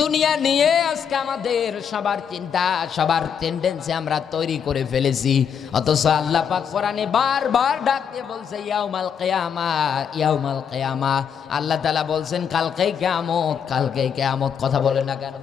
দুনিয়া নিয়ে আজকে আমাদের সবার চিন্তা, সবার টেন্ডেন্সি আমরা তৈরি করে ফেলেছি। অথচ আল্লাহ পাক কোরআনে বারবার ডাকতে বলছে, ইয়াউমাল কিয়ামা ইয়াউমাল কিয়ামা। আল্লাহ তাআলা বলছেন, কালকেই কিয়ামত কালকেই কিয়ামত। কথা বলে না কেন?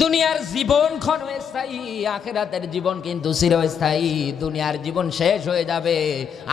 দুনিয়ার জীবন ক্ষণস্থায়ী, আখেরাতের জীবন কিন্তু চিরস্থায়ী। দুনিয়ার জীবন শেষ হয়ে যাবে,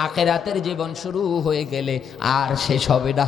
আখেরাতের জীবন শুরু হয়ে গেলে আর শেষ হবে না।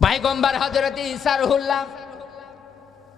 পাইগম্বার হজরত ইসারহুল্লাহ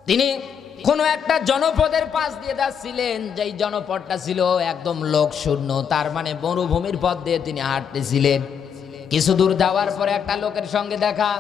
তিনি কোনো একটা জনপদের পাশ দিয়ে যাচ্ছিলেন, যেই জনপদটা ছিল একদম লোক শূন্য, তার মানে মরুভূমির পথ দিয়ে তিনি হাঁটতেছিলেন। কিছু দূর যাওয়ার পরে একটা লোকের সঙ্গে দেখা,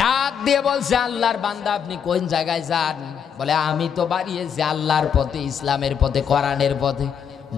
ডাক দিয়ে বলছে, আল্লাহর বান্দা, আপনি কোন জায়গায় যান? বলে, আমি তো বাড়িয়েছি আল্লাহর পথে, ইসলামের পথে, কোরআনের পথে।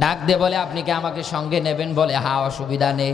ডাক দিয়ে বলে, আপনি কি আমাকে সঙ্গে নেবেন? বলে হা অসুবিধা নেই।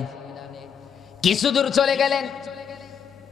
কিছু দূর চলে গেলেন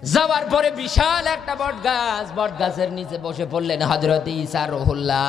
যাওয়ার পরে বিশাল একটা বট গাছ বট গাছের নিচে বসে পড়লেন হজরত ইসা রহুল্লাহ।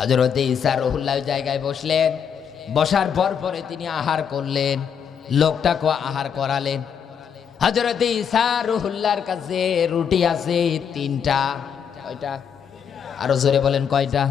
হজরত ইসা রহুল্লাহ জায়গায় বসলেন। বসার পর পরে তিনি আহার করলেন লোকটাকে আহার করালেন। হজরত ইসা রহুল্লার কাছে রুটি আছে তিনটা, কয়টা? আরও জোরে বলেন কয়টা?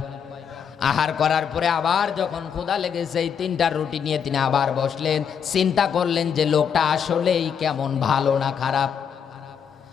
আহার করার পরে আবার যখন ক্ষুধা লেগেছে, এই তিনটা রুটি নিয়ে তিনি আবার বসলেন। চিন্তা করলেন যে লোকটা আসলেই কেমন ভালো না খারাপ।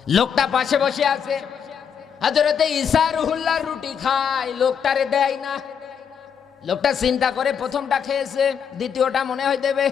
লোকটা পাশে বসে আছে। হাজরতে ঈসা রুহুল্লার রুটি খায়, লোকটারে দেয় না। লোকটা চিন্তা করে প্রথমটা খেয়েছে, দ্বিতীয়টা মনে হয় দেবে।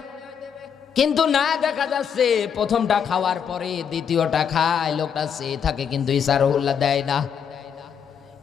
কিন্তু না দেখা যাচ্ছে, প্রথমটা খাওয়ার পরে দ্বিতীয়টা খায়, লোকটা সে থাকে কিন্তু ঈসা রহুল্লাহ দেয় না।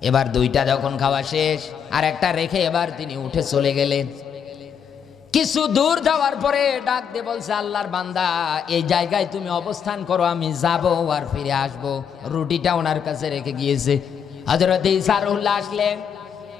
এবার দুইটা যখন খাওয়া শেষ আর একটা রেখে এবার তিনি উঠে চলে গেলেন। কিছু দূর যাওয়ার পরে ডাক দিয়ে বলছে, আল্লাহর বান্দা, এই জায়গায় তুমি অবস্থান করো, আমি যাব আর ফিরে আসব। রুটিটা ওনার কাছে রেখে গিয়েছে। হজরত ইসারুল্লাহ আসলে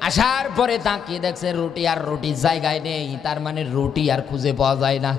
আসার পরে তাকিয়ে দেখছে রুটি আর রুটির জায়গায় নেই, তার মানে রুটি আর খুঁজে পাওয়া যায় না।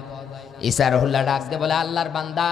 ইসারুল্লাহ ডাক দিয়ে বলে, আল্লাহর বান্দা,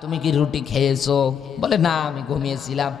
তুমি কি রুটি খেয়েছো? বলে, না, আমি ঘুমিয়েছিলাম।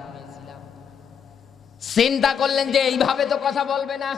চিন্তা করলেন যে এইভাবে তো কথা বলবে না।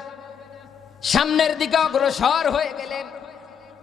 সামনের দিকে অগ্রসর হয়ে গেলেন।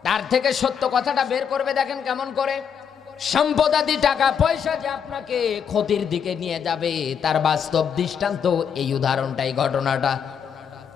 তার থেকে সত্য কথাটা বের করবে, দেখেন কেমন করে। সম্পদাদি টাকা পয়সা যে আপনাকে ক্ষতির দিকে নিয়ে যাবে, তার বাস্তব দৃষ্টান্ত এই উদাহরণটাই, ঘটনাটা।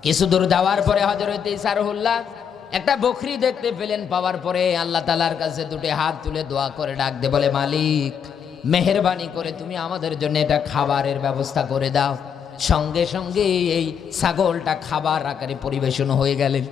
কিছু দূর যাওয়ার পরে হজরত ইসারহুল্লাহ একটা বকরি দেখতে পেলেন, পাওয়ার পরে আল্লাহ তালার কাছে দুটি হাত তুলে দোয়া করে ডাকতে বলে, মালিক, মেহরবানি করে তুমি আমাদের জন্য এটা খাবারের ব্যবস্থা করে দাও। সঙ্গে সঙ্গে এই ছাগলটা খাবার আকারে পরিবেশন হয়ে গেলেন।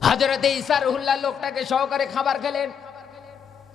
হাজরতে ইসারহুল্লাহ লোকটাকে সহকারে খাবার খেলেন।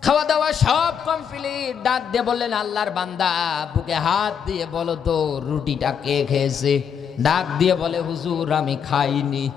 খাওয়া দাওয়া সব কমপ্লিট ডাক দিয়ে বললেন, আল্লাহর বান্দা, বুকে হাত দিয়ে বলো তো, রুটিটা কে খেয়েছে? ডাক দিয়ে বলে, হুজুর, আমি খাইনি।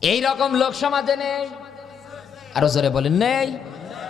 এই রকম লোক সমাজে নেই। আরও জোরে বলেন, নেই।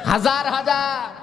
হাজার হাজার।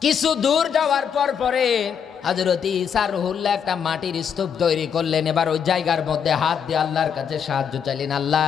কিছু দূর যাওয়ার পর পরে হজরত ইসারহুল্লাহ একটা মাটির স্তূপ তৈরি করলেন। এবার ওই জায়গার মধ্যে হাত দিয়ে আল্লাহর কাছে সাহায্য চাইলেন, আল্লাহ,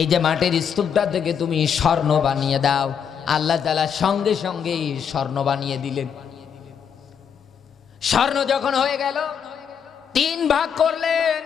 এই যে মাটির স্তূপটা থেকে তুমি স্বর্ণ বানিয়ে দাও। আল্লাহ তালা সঙ্গে সঙ্গেই স্বর্ণ বানিয়ে দিলেন। স্বর্ণ যখন হয়ে গেল, তিন ভাগ করলেন।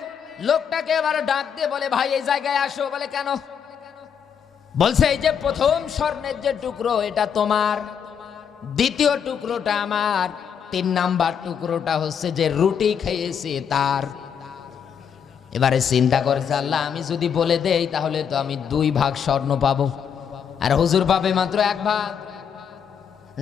লোকটাকে এবার ডাক দিয়ে বলে, ভাই, এই জায়গায় আসো। বলে, কেন? বলছে, এই যে প্রথম স্বর্ণের যে টুকরো, এটা তোমার। দ্বিতীয় টুকরোটা আমার। তিন নাম্বার টুকরোটা হচ্ছে যে রুটি খেয়েছে তার। এবারে চিন্তা করেছে, আল্লাহ, আমি যদি বলে দেই তাহলে তো আমি দুই ভাগ স্বর্ণ পাবো। আর হুজুর পাবে মাত্র এক ভাগ।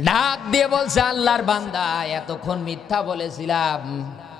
ডাক দিয়ে বলছে, আল্লাহর বান্দা, এতক্ষণ মিথ্যা বলেছিলাম,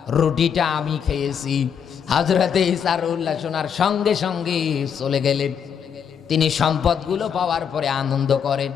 রুটিটা আমি খেয়েছি। হাজরাতে ইসারুল্লাহ শোনার সঙ্গে সঙ্গে চলে গেলেন। তিনি সম্পদগুলো পাওয়ার পরে আনন্দ করেন।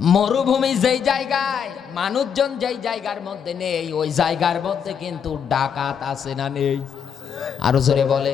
মরুভূমি যেই জায়গায়, মানুষজন যেই জায়গার মধ্যে নেই, ওই জায়গার মধ্যে কিন্তু ডাকাত আছে না নেই। আরও জোরে বলে।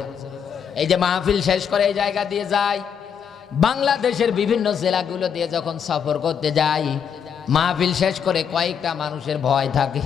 এই যে মাহফিল শেষ করে এই জায়গা দিয়ে যায় বাংলাদেশের বিভিন্ন জেলাগুলো দিয়ে যখন সফর করতে যাই, মাহফিল শেষ করে কয়েকটা মানুষের ভয় থাকে।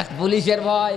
এক পুলিশের ভয়,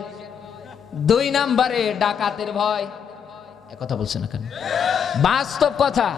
দুই নাম্বারে ডাকাতের ভয়। কথা বলছে না কেন? বাস্তব কথা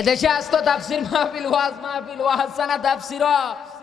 এদেশে আসতো তাফসির মাহফিল, ওয়াজ মাহফিল, ওয়াহাসানা তাফসির।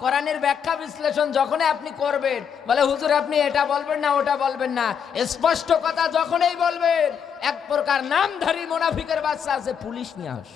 কোরআনের ব্যাখ্যা বিশ্লেষণ যখনই আপনি করবেন, বলে, হুজুর, আপনি এটা বলবেন না, ওটা বলবেন না। স্পষ্ট কথা যখনই বলবেন, এক প্রকার নামধারী মোনাফিকের বাচ্চা আছে, পুলিশ নিয়ে আস।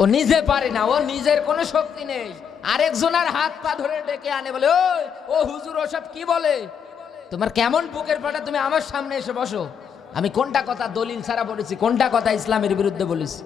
ও নিজে পারে না, ও নিজের কোনো শক্তি নেই। আরেকজনের হাত পা ধরে ডেকে আনে, বলে, ওই, ও হুজুর, ওসব কি বলে? তোমার কেমন বুকের পাটা? তুমি আমার সামনে এসে বসো। আমি কোনটা কথা দলিল ছাড়া বলেছি, কোনটা কথা ইসলামের বিরুদ্ধে বলেছি?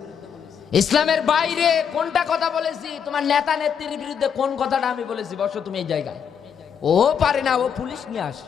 ইসলামের বাইরে কোনটা কথা বলেছি? তোমার নেতা নেত্রীর বিরুদ্ধে কোন কথাটা আমি বলেছি? বসো তুমি এই জায়গায়। ও পারে না, ও পুলিশ নিয়ে আস।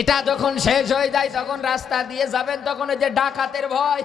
এটা যখন শেষ হয়ে যায়, তখন রাস্তা দিয়ে যাবেন, তখন ওই যে ডাকাতের ভয়।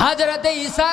হাজরাতে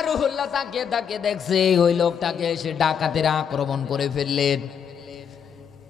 রুহুল্লাহ তাকে তাকে দেখছে, ওই লোকটাকে এসে ডাকাতেরা আক্রমণ করে ফেললেন।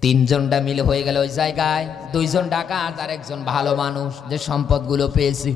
তিনজনটা মিলে হয়ে গেল ওই জায়গায়। দুইজন ডাকাত আর একজন ভালো মানুষ যে সম্পদগুলো পেয়েছি।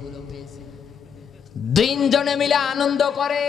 তিনজনে মিলে আনন্দ করে।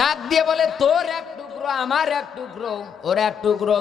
ডাক দিয়ে বলে, তোর এক টুকরো, আমার এক টুকরো, ওর এক টুকরো।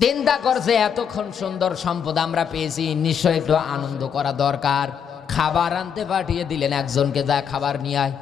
চিন্তা করছে এতক্ষণ সুন্দর সম্পদ আমরা পেয়েছি, নিশ্চয় একটু আনন্দ করা দরকার। খাবার আনতে পাঠিয়ে দিলেন একজনকে, যা খাবার নিয়ে আয়।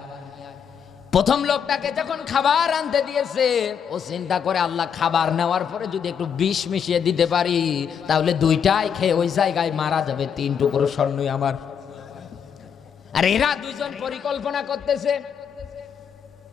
প্রথম লোকটাকে যখন খাবার আনতে দিয়েছে, ও চিন্তা করে আল্লাহ খাবার নেওয়ার পরে যদি একটু বিষ মিশিয়ে দিতে পারি, তাহলে দুইটাই খেয়ে ওই জায়গায় মারা যাবে, তিন টুকরো স্বর্ণই আমার। আর এরা দুইজন পরিকল্পনা করতেছে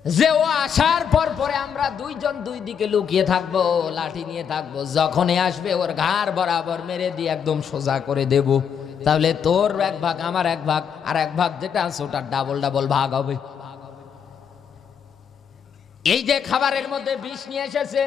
যে ও আসার পর পরে আমরা দুইজন দুই দিকে লুকিয়ে থাকব, লাঠি নিয়ে থাকব, যখনই আসবে ওর ঘাড় বরাবর মেরে দিয়ে একদম সোজা করে দেব। তাহলে তোর এক ভাগ, আমার এক ভাগ, আর এক ভাগ যেটা আছে ওটা ডাবল ডাবল ভাগ হবে। এই যে খাবারের মধ্যে বিষ নিয়ে এসেছে,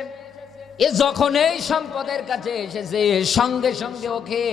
এ যখন এই সম্পদের কাছে এসেছে, সঙ্গে সঙ্গে ওকে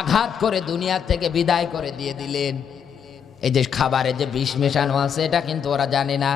আঘাত করে দুনিয়া থেকে বিদায় করে দিয়ে দিলেন। এই যে খাবারে যে বিষ মেশানো আছে, এটা কিন্তু ওরা জানে না।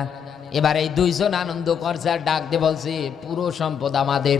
এবার এই দুইজন আনন্দ করছে আর ডাক দিয়ে বলছে, পুরো সম্পদ আমাদের।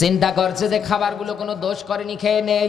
চিন্তা করছে যে খাবারগুলো কোনো দোষ করেনি, খেয়ে নেই।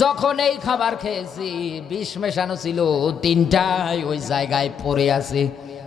যখন এই খাবার খেয়েছি, বিষ মেশানো ছিল, তিনটাই ওই জায়গায় পড়ে আছে।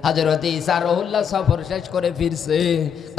হাজরত ইসা রহুল্লাহ সফর শেষ করে ফিরছে,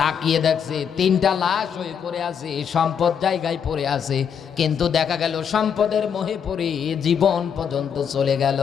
তাকিয়ে দেখছে তিনটা লাশ হয়ে পড়ে আছে, সম্পদ জায়গায় পড়ে আছে। কিন্তু দেখা গেল সম্পদের মোহে পড়ে জীবন পর্যন্ত চলে গেল।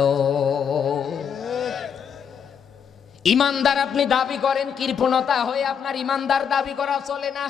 ইমানদার আপনি দাবি করেন, কৃপণতা হয়ে আপনার ইমানদার দাবি করা চলে না?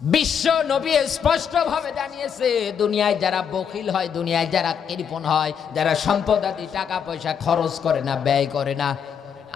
বিশ্ব নবী স্পষ্টভাবে জানিয়েছে, দুনিয়ায় যারা বকিল হয়, দুনিয়ায় যারা কৃপণ হয়, যারা সম্পদ আদি, টাকা পয়সা খরচ করে না, ব্যয় করে না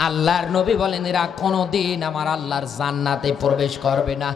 আল্লাহর নবী বলেন, এরা কোনোদিন আমার আল্লাহর জান্নাতে প্রবেশ করবে না।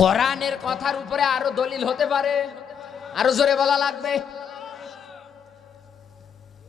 কোরআনের কথার উপরে আরও দলিল হতে পারে, আরও জোরে বলা লাগবে।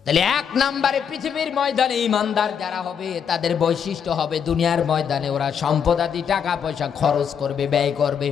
তাহলে এক নাম্বারে পৃথিবীর ময়দানে ইমানদার যারা হবে, তাদের বৈশিষ্ট্য হবে দুনিয়ার ময়দানে ওরা সম্পদাদি টাকা পয়সা খরচ করবে, ব্যয় করবে।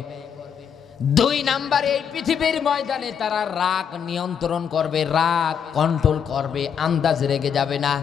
দুই নাম্বারে এই পৃথিবীর ময়দানে তারা রাগ নিয়ন্ত্রণ করবে, রাগ কন্ট্রোল করবে, আন্দাজ রেগে যাবে না।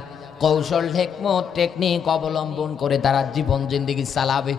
কৌশল ঠেকমত টেকনিক অবলম্বন করে তারা জীবন জিন্দিগি চালাবে।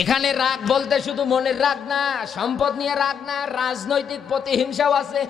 এখানে রাগ বলতে শুধু মনের রাগ না, সম্পদ নিয়ে রাগ না, রাজনৈতিক প্রতিহিংসাও আছে।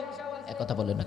একথা বলে না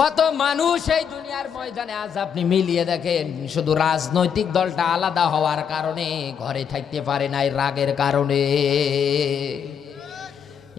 কত মানুষ এই দুনিয়ার ময়দানে আজ আপনি মিলিয়ে দেখেন, শুধু রাজনৈতিক দলটা আলাদা হওয়ার কারণে, ঘরে থাকতে পারে নাই রাগের কারণে।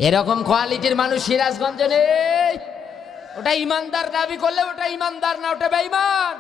এরকম কোয়ালিটির মানুষ সিরাজগঞ্জে নেই। ওটা ইমানদার দাবি করলে ওটা ইমানদার না, ওটা বেঈমান।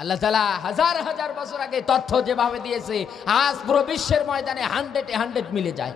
আল্লাহ তালা হাজার হাজার বছর আগে তথ্য যেভাবে দিয়েছে, আজ পুরো বিশ্বের ময়দানে হান্ড্রেডে হান্ড্রেড মিলে যায়।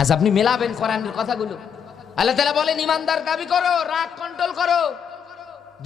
আজ আপনি মেলাবেন কোরআনের কথাগুলো। আল্লাহ তালা বলেন, ইমানদার দাবি করো, রাগ কন্ট্রোল করো।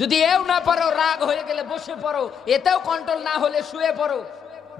যদি এও না পারো, রাগ হয়ে গেলে বসে পড়ো। এতেও কন্ট্রোল না হলে শুয়ে পড়ো।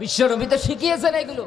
বিশ্বনবী তো শিখিয়েছেন এগুলো।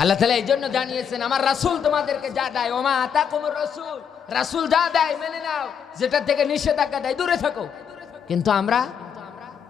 আল্লাহ তালা এই জন্য জানিয়েছেন, আমার রাসুল তোমাদেরকে যা দেয়, ওমা আতা কোমর রসুল। রাসুল যা দেয় মেনে নাও, যেটা থেকে নিষেধাজ্ঞা দেয়, দূরে থাকো। কিন্তু আমরা,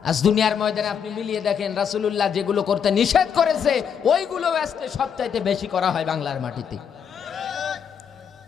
আজ দুনিয়ার ময়দানে আপনি মিলিয়ে দেখেন, রাসুলুল্লাহ যেগুলো করতে নিষেধ করেছে ওইগুলো আজকে সবচাইতে বেশি করা হয় বাংলার মাটিতে।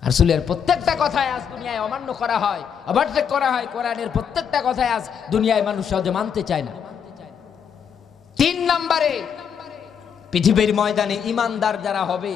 রাসুলের প্রত্যেকটা কথায় আজ দুনিয়ায় অমান্য করা হয় অবার্টেক করা হয়, কোরআনের প্রত্যেকটা কথায় আজ দুনিয়ায় মানুষ সহজে মানতে চায় না। তিন নম্বরে পৃথিবীর ময়দানে ইমানদার যারা হবে,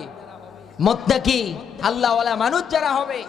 মোত্তাকি, আল্লাহওয়ালা মানুষ যারা হবে,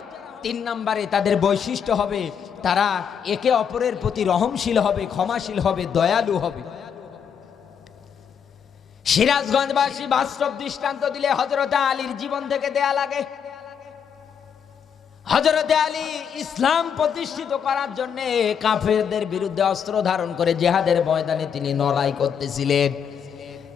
তিন নম্বরে তাদের বৈশিষ্ট্য হবে, তারা একে অপরের প্রতি রহমশীল হবে, ক্ষমাশীল হবে, দয়ালু হবে। সিরাজগঞ্জবাসী বাস্তব দৃষ্টান্ত দিলে হজরত আলীর জীবন থেকে দেয়া লাগে। হজরতে আলী ইসলাম প্রতিষ্ঠিত করার জন্য কাফেরদের বিরুদ্ধে অস্ত্র ধারণ করে জেহাদের ময়দানে তিনি লড়াই করতেছিলেন।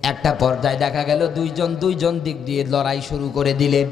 একটা পর্যায়ে দেখা গেল দুইজন দুইজন দিক দিয়ে লড়াই শুরু করে দিলেন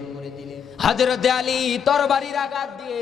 হজরতে আলী তরবারির আঘাত দিয়ে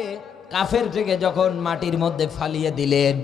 কাফের থেকে যখন মাটির মধ্যে ফালিয়ে দিলেন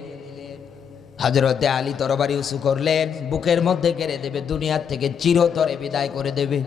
হজরতে আলী তরবারি উঁচু করলেন, বুকের মধ্যে কেড়ে দেবে দুনিয়ার থেকে চিরতরে বিদায় করে দেবে।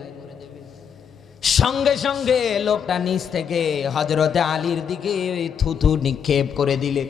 সঙ্গে সঙ্গে লোকটা নিচ থেকে হজরতে আলীর দিকে থুথু নিক্ষেপ করে দিলে।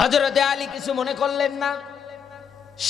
হজরতে আলী কিছু মনে করলেন না।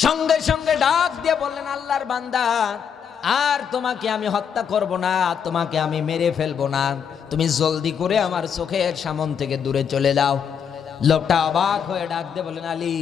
সঙ্গে সঙ্গে ডাক দিয়ে বললেন, আল্লাহর বান্দা, আর তোমাকে আমি হত্যা করব না, তোমাকে আমি মেরে ফেলব না। তুমি জলদি করে আমার চোখের সামন থেকে দূরে চলে যাও। লোকটা অবাক হয়ে ডাক দিয়ে বলেন আলী,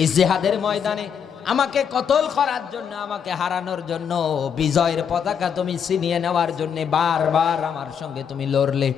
এই জেহাদের ময়দানে আমাকে কতল করার জন্য, আমাকে হারানোর জন্য, বিজয়ের পতাকা তুমি ছিনিয়ে নেওয়ার জন্য বারবার আমার সঙ্গে তুমি লড়লে।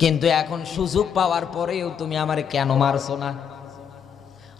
কিন্তু এখন সুযোগ পাওয়ার পরেও তুমি আমার কেন মারছো না?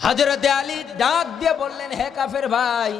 হজরতে আলী ডাক দিয়ে বললেন, হে কাফের ভাই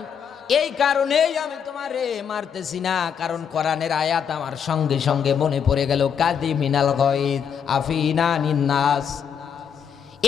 এই কারণেই আমি তোমারে মারতেছি না, কারণ কোরআনের আয়াত আমার সঙ্গে সঙ্গে মনে পড়ে গেল, কাদি মিনাল গয়েদ আফিনা নিন্নাস।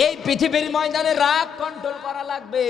এই পৃথিবীর ময়দানে রাগ কন্ট্রোল করা লাগবে,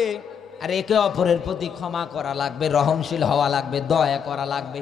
আর একে অপরের প্রতি ক্ষমা করা লাগবে, রহমশীল হওয়া লাগবে, দয়া করা লাগবে।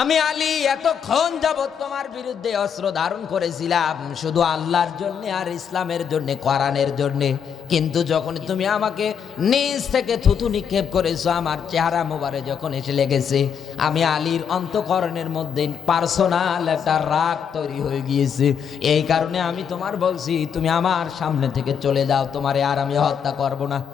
আমি আলী এতক্ষণ যাবৎ তোমার বিরুদ্ধে অস্ত্র ধারণ করেছিলাম, শুধু আল্লাহর জন্য আর ইসলামের জন্য, কোরআনের জন্য। কিন্তু যখন তুমি আমাকে নিজ থেকে থুতু নিক্ষেপ করেছ, আমার চেহারা মোবারে যখন এসে লেগেছে, আমি আলীর অন্তকরণের মধ্যে পার্সোনাল একটা রাগ তৈরি হয়ে গিয়েছে। এই কারণে আমি তোমার বলছি, তুমি আমার সামনে থেকে চলে যাও, তোমারে আর আমি হত্যা করব না।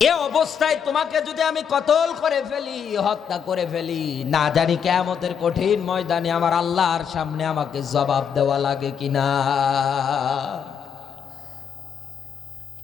এ অবস্থায় তোমাকে যদি আমি কতল করে ফেলি, হত্যা করে ফেলি, না জানি কেমতের কঠিন ময়দানে আমার আল্লাহর সামনে আমাকে জবাব দেওয়া লাগে কিনা।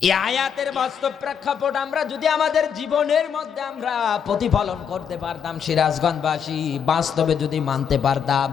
এই আয়াতের বাস্তব প্রেক্ষাপট আমরা যদি আমাদের জীবনের মধ্যে আমরা প্রতিফলন করতে পারতাম, সিরাজগঞ্জবাসী, বাস্তবে যদি মানতে পারতাম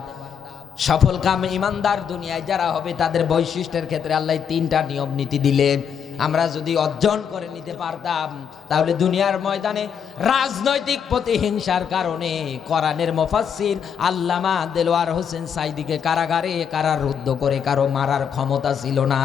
সফল কাম ইমানদার দুনিয়ায় যারা হবে, তাদের বৈশিষ্ট্যের ক্ষেত্রে আল্লাহ তিনটা নিয়ম নীতি দিলেন। আমরা যদি অর্জন করে নিতে পারতাম, তাহলে দুনিয়ার ময়দানে রাজনৈতিক প্রতিহিংসার কারণে কোরআনের মুফাসসির আল্লামা দেলোয়ার হোসেন সাইদিকে কারাগারে কারারুদ্ধ করে কারও মারার ক্ষমতা ছিল না।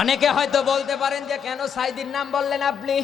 অনেকে হয়তো বলতে পারেন যে, কেন সাইদির নাম বললেন আপনি?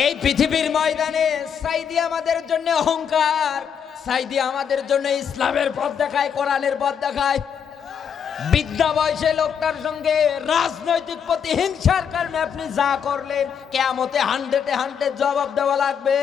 এই পৃথিবীর ময়দানে সাইদি আমাদের জন্য অহংকার, সাইদি আমাদের জন্য ইসলামের পথ দেখায়, কোরআনের পথ দেখায়। বিদ্যা বয়সে লোকটার সঙ্গে রাজনৈতিক প্রতিহিংসার কারণে আপনি যা করলেন কেমতে হান্ড্রেডে হান্ড্রেড জবাব দেওয়া লাগবে।